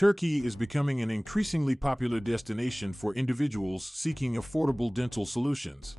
Turkey is becoming an increasingly popular destination for individuals seeking affordable dental solutions.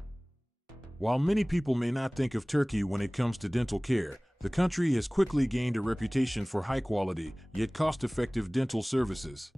While many people may not think of Turkey when it comes to dental care, the country has quickly gained a reputation for high quality, yet cost effective dental services.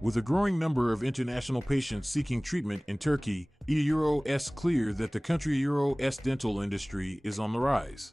With a growing number of international patients seeking treatment in Turkey, is clear that the country's dental industry is on the rise.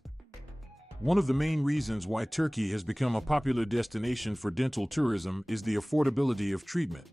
One of the main reasons why Turkey has become a popular destination for dental tourism is the affordability of treatment.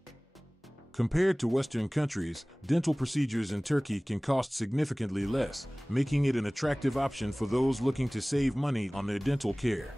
Compared to Western countries, dental procedures in Turkey can cost significantly less, making it an attractive option for those looking to save money on their dental care.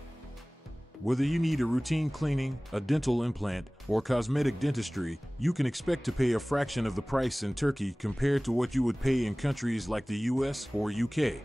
Whether you need a routine cleaning, a dental implant, or cosmetic dentistry, you can expect to pay a fraction of the price in Turkey compared to what you would pay in countries like the US or UK.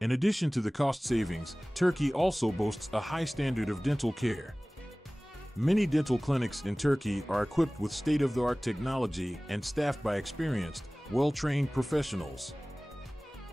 In addition to the cost savings, Turkey also boasts a high standard of dental care. Many dental clinics in Turkey are equipped with state-of-the-art technology and staffed by experienced, well-trained professionals.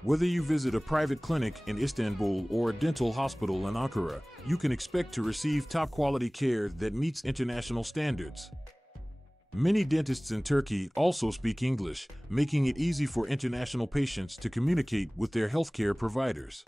Whether you visit a private clinic in Istanbul or a dental hospital in Ankara, you can expect to receive top quality care that meets international standards. Many dentists in Turkey also speak English, making it easy for international patients to communicate with their healthcare providers.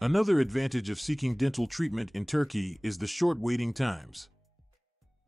Another advantage of seeking dental treatment in Turkey is the short waiting times.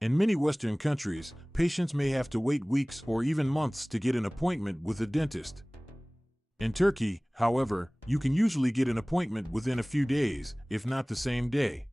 In many Western countries, patients may have to wait weeks or even months to get an appointment with a dentist. In Turkey, however, you can usually get an appointment within a few days, if not the same day.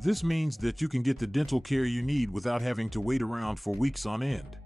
This means that you can get the dental care you need without having to wait around for weeks on end.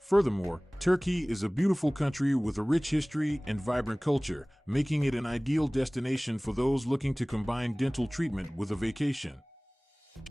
Furthermore, Turkey is a beautiful country with a rich history and vibrant culture, making it an ideal destination for those looking to combine dental treatment with a vacation.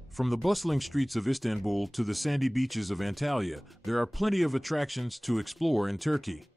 From the bustling streets of Istanbul to the sandy beaches of Antalya, there are plenty of attractions to explore in Turkey.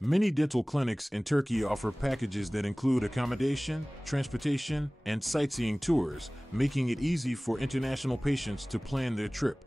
Many dental clinics in Turkey offer packages that include accommodation, transportation, and sightseeing tours, making it easy for international patients to plan their trip.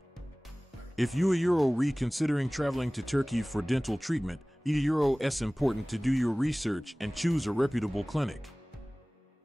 If you are Euro reconsidering traveling to Turkey for dental treatment, it is important to do your research and choose a reputable clinic.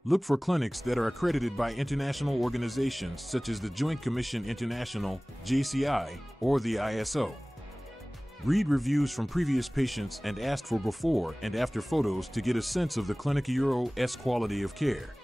Look for clinics that are accredited by international organizations such as the Joint Commission International, JCI, or the ISO. Read reviews from previous patients and ask for before and after photos to get a sense of the Clinic Euro's quality of care.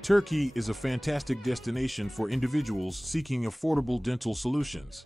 Turkey is a fantastic destination for individuals seeking affordable dental solutions.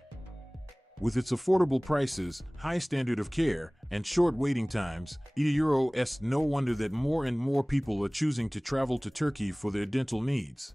With its affordable prices, high standard of care, and short waiting times, is no wonder that more and more people are choosing to travel to Turkey for their dental needs.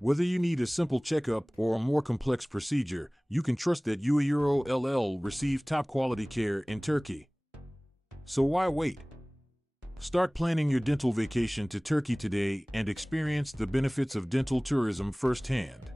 Whether you need a simple checkup or a more complex procedure, you can trust that UAEURO receive top quality care in Turkey. So why wait? Start planning your dental vacation to Turkey today and experience the benefits of dental tourism firsthand.